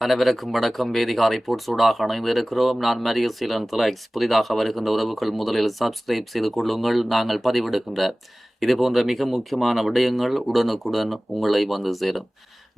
அனைவருக்கும் வணக்கம். வேதிகா ரிப்போர்ட் சூடாக அணைந்திருக்கிறோம். நான் மரிய சீலன் திலக்ஸ் புதிதாக வருகின்ற உறவுகள் முதலில் சப்ஸ்கிரைப் செய்து கொள்ளுங்கள். நாங்கள் பதிவிடுகின்ற இது போன்ற மிக முக்கியமான விடயங்கள் உடனுக்குடன் உங்களை வந்து சேரும்.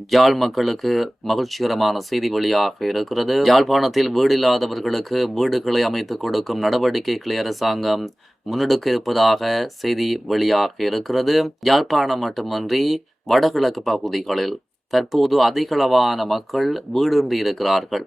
யாழ் மக்களுக்கு மகிழ்ச்சிகரமான செய்தி வெளியாக இருக்கிறது. யாழ்ப்பாணத்தில் வீடு இல்லாதவர்களுக்கு வீடுகளை அமைத்துக் கொடுக்கும் நடவடிக்கைகளை அரசாங்கம் முன்னெடுக்க இருப்பதாக செய்தி வெளியாக இருக்கிறது. யாழ்ப்பாணம் மட்டுமன்றி வடகிழக்கு பகுதிகளில் தற்போது அதிகளவான மக்கள் வீடின்றி இருக்கிறார்கள்.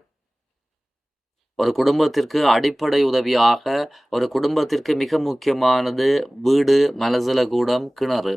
ஒரு குடும்பத்திற்கு அடிப்படை உதவியாக ஒரு குடும்பத்திற்கு மிக முக்கியமானது வீடு மலசில கூடம் கிணறு.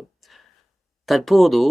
தற்போது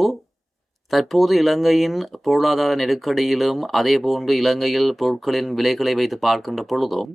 தற்போது இலங்கையின் பொருளாதார நெருக்கடியிலும் அதே போன்று இலங்கையில் பொருட்களின் விலைகளை வைத்து பார்க்கின்ற பொழுதும்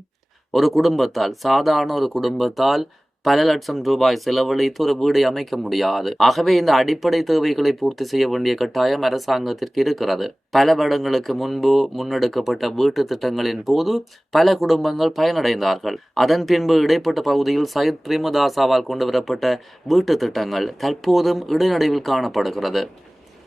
ஒரு குடும்பத்தால் சாதாரண ஒரு குடும்பத்தால் பல லட்சம் ரூபாய் செலவழித்து ஒரு வீடை அமைக்க முடியாது. ஆகவே இந்த அடிப்படை தேவைகளை பூர்த்தி செய்ய வேண்டிய கட்டாயம் அரசாங்கத்திற்கு இருக்கிறது. பல வருடங்களுக்கு முன்பு முன்னெடுக்கப்பட்ட வீட்டு திட்டங்களின் போது பல குடும்பங்கள் பயனடைந்தார்கள். அதன் பின்பு இடைப்பட்ட பகுதியில் சயித் பிரேமதாசாவால் கொண்டு வரப்பட்ட வீட்டு திட்டங்கள் தற்போதும் இடைநடுவில் காணப்படுகிறது.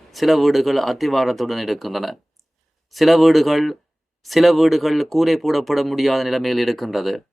சில வீடுகள் அத்திவாரத்துடன் இருக்கின்றன. சில வீடுகள் சில வீடுகள் கூரை போடப்பட முடியாத நிலைமையில் இருக்கின்றது.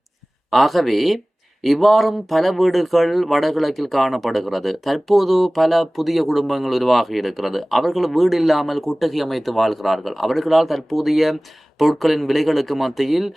ஆகவே இவ்வாறும் பல வீடுகள் வடகிழக்கில் காணப்படுகிறது. தற்போது பல புதிய குடும்பங்கள் உருவாகி இருக்கிறது. அவர்கள் வீடு இல்லாமல் குட்டகை அமைத்து வாழ்கிறார்கள். அவர்களால் தற்போதைய பொருட்களின் விலைகளுக்கு மத்தியில்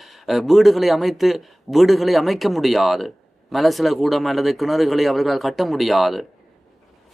வீடுகளை அமைத்து வீடுகளை அமைக்க முடியாது. மலசில கூடம் அல்லது கிணறுகளை அவர்களால் கட்ட முடியாது.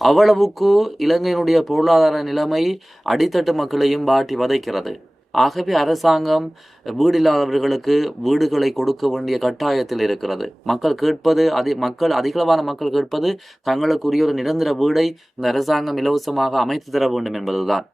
அவ்வளவுக்கு இலங்கையினுடைய பொருளாதார நிலைமை அடித்தட்டு மக்களையும் பாட்டி வதைக்கிறது. ஆகவே அரசாங்கம் வீடு இல்லாதவர்களுக்கு வீடுகளை கொடுக்க வேண்டிய கட்டாயத்தில் இருக்கிறது. மக்கள் கேட்பது அதி மக்கள் அதிகளவான மக்கள் கேட்பது தங்களுக்குரிய ஒரு நிரந்தர வீடை இந்த அரசாங்கம் இலவசமாக அமைத்து தர வேண்டும் என்பதுதான்.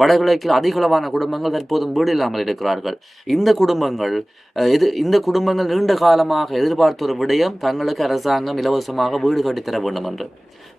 வடகிழக்கில் அதிகளவான குடும்பங்கள் தற்போதும் வீடு இல்லாமல் இருக்கிறார்கள். இந்த குடும்பங்கள் எது இது இந்த குடும்பங்கள் நீண்ட காலமாக எதிர்பார்த்த ஒரு விடயம் தங்களுக்கு அரசாங்கம் இலவசமாக வீடு கட்டித்தர வேண்டும் என்று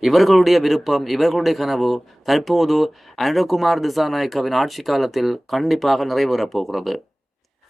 இவர்களுடைய விருப்பம் இவர்களுடைய கனவு தற்போது அனுரகுமார் திசாநாயக்கவின் ஆட்சி காலத்தில் கண்டிப்பாக நிறைவேறப் போகிறது.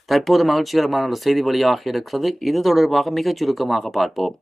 தற்போது மகிழ்ச்சிகரமான ஒரு செய்தி வெளியாக இருக்கிறது. இது தொடர்பாக மிகச் சுருக்கமாக பார்ப்போம்.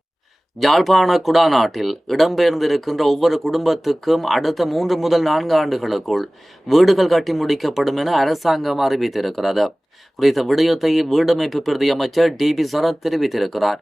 யாழ்ப்பாண குடாநாட்டில் இடம்பெயர்ந்திருக்கின்ற ஒவ்வொரு குடும்பத்துக்கும் அடுத்த மூன்று முதல் நான்கு ஆண்டுகளுக்குள் வீடுகள் கட்டி முடிக்கப்படும் என அரசாங்கம் அறிவித்திருக்கிறது. குறித்த விடயத்தை வீடமைப்பு பிரதி அமைச்சர் டி பி சரத் தெரிவித்திருக்கிறார்.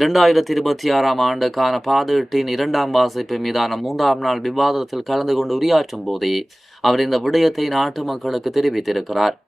இரண்டாயிரத்தி இருபத்தி ஆறாம் ஆண்டுக்கான பாதீட்டின் இரண்டாம் வாசிப்பு மீதான மூன்றாம் நாள் விவாதத்தில் கலந்து கொண்டு உரையாற்றும் போதே அவர் இந்த விடயத்தை நாட்டு மக்களுக்கு தெரிவித்திருக்கிறார்.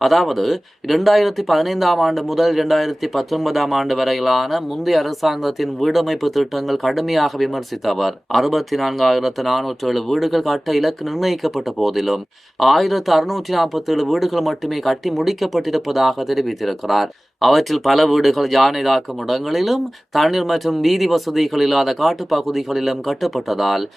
அதாவது இரண்டாயிரத்தி பதினைந்தாம் ஆண்டு முதல் இரண்டாயிரத்தி பத்தொன்பதாம் ஆண்டு வரையிலான முந்தைய அரசாங்கத்தின் வீடமைப்பு திட்டங்கள் கடுமையாக விமர்சித்தவர். அறுபத்தி நான்காயிரத்து நானூற்றி ஏழு வீடுகள் கட்ட இலக்கு நிர்ணயிக்கப்பட்ட போதிலும் ஆயிரத்து அறுநூற்றி நாற்பத்தி ஏழு வீடுகள் மட்டுமே கட்டி முடிக்கப்பட்டிருப்பதாக தெரிவித்திருக்கிறார். அவற்றில் பல வீடுகள் யானை தாக்கும் இடங்களிலும் தண்ணீர் மற்றும் வீதி வசதிகள் இல்லாத காட்டுப்பகுதிகளிலும் கட்டப்பட்டதால்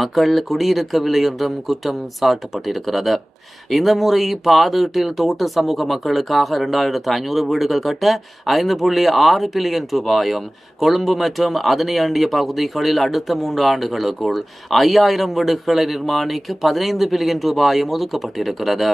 மக்கள் குடியிருக்கவில்லை என்றும் குற்றம் சாட்டப்பட்டிருக்கிறது. இந்த முறை பாதீட்டில் தோட்ட சமூக மக்களுக்காக இரண்டாயிரத்து ஐநூறு வீடுகள் கட்ட ஐந்து புள்ளி ஆறு பில்லியன் ரூபாயும் கொழும்பு மற்றும் அதனை அண்டிய பகுதிகளில் அடுத்த மூன்று ஆண்டுகளுக்குள் ஐயாயிரம் வீடுகளை நிர்மாணிக்க பதினைந்து பில்லியன் ரூபாயும் ஒதுக்கப்பட்டிருக்கிறது.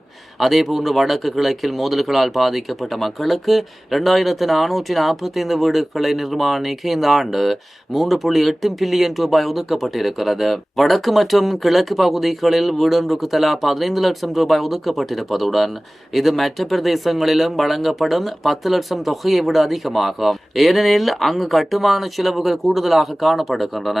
அதேபோன்று வடக்கு கிழக்கில் மோதல்களால் பாதிக்கப்பட்ட மக்களுக்கு இரண்டாயிரத்து நானூற்றி நாற்பத்தி ஐந்து வீடுகளை நிர்மாணிக்க இந்த ஆண்டு மூன்று புள்ளி எட்டு பில்லியன் ரூபாய் ஒதுக்கப்பட்டிருக்கிறது. வடக்கு மற்றும் கிழக்கு பகுதிகளில் வீடொன்றுக்கு தலா பதினைந்து லட்சம் ரூபாய் ஒதுக்கப்பட்டிருப்பதுடன் இது மற்ற பிரதேசங்களிலும் வழங்கப்படும் பத்து லட்சம் தொகையை விட அதிகமாகும். ஏனெனில் அங்கு கட்டுமான செலவுகள் கூடுதலாக காணப்படுகின்றன.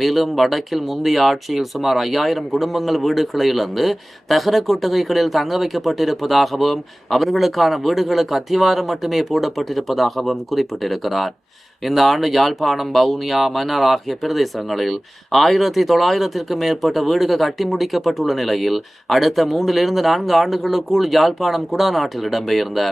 மேலும் வடக்கில் முந்தைய ஆட்சியில் சுமார் ஐயாயிரம் குடும்பங்கள் வீடுகளை இழந்து தகர கொட்டகைகளில் தங்க வைக்கப்பட்டிருப்பதாகவும் அவர்களுக்கான வீடுகளுக்கு அத்திவாரம் மட்டுமே போடப்பட்டிருப்பதாகவும் குறிப்பிட்டிருக்கிறார். இந்த ஆண்டு யாழ்ப்பாணம் வவுனியா மன்னர் ஆகிய பிரதேசங்களில் ஆயிரத்தி தொள்ளாயிரத்திற்கும் மேற்பட்ட வீடுகள் கட்டி முடிக்கப்பட்டுள்ள நிலையில் அடுத்த மூன்றிலிருந்து நான்கு ஆண்டுகளுக்குள் யாழ்ப்பாணம் குடாநாட்டில் இடம்பெயர்ந்த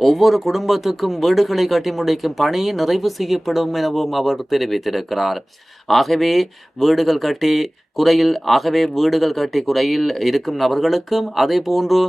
ஒவ்வொரு குடும்பத்துக்கும் வீடுகளை கட்டி முடிக்கும் பணி நிறைவு செய்யப்படும் எனவும் அவர் தெரிவித்திருக்கிறார். ஆகவே வீடுகள் கட்டி குறையில் ஆகவே வீடுகள் கட்டி குறையில் இருக்கும் நபர்களுக்கும் அதே போன்று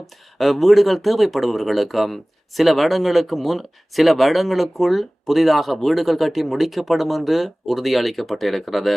வீடுகள் தேவைப்படுபவர்களுக்கும் சில வருடங்களுக்கு முன் சில வருடங்களுக்குள் புதிதாக வீடுகள் கட்டி முடிக்கப்படும் என்று உறுதியளிக்கப்பட்டிருக்கிறது.